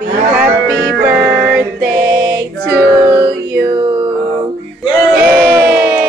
Happy birthday to you. Yay!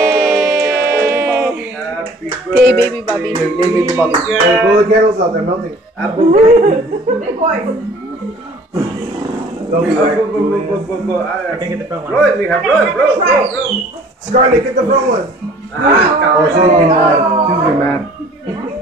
Hey, baby Bobby. Hey, baby Bobby. Hey, blow the candles out, they're melting. Apple. Don't do that. I can't get the front one. Blow it, mija, blow it, blow it, blow it, blow it. Scarlett, get the front one. Ah, Oh, she's getting mad.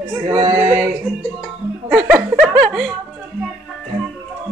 She's getting mad.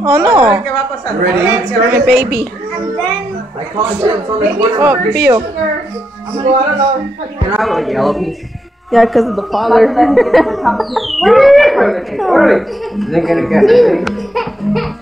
Oh no, ¿Qué va a pasar? You ready to eat, my baby. And then I caught Jens on the corner. Oh, Pio. Can I have a yellow piece? Yeah, because of the father. Órale. Then get a cafe.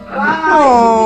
Aww.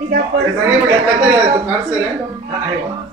Diga, por eso. Está porque trata de tocarse, ¿eh? Ay, la.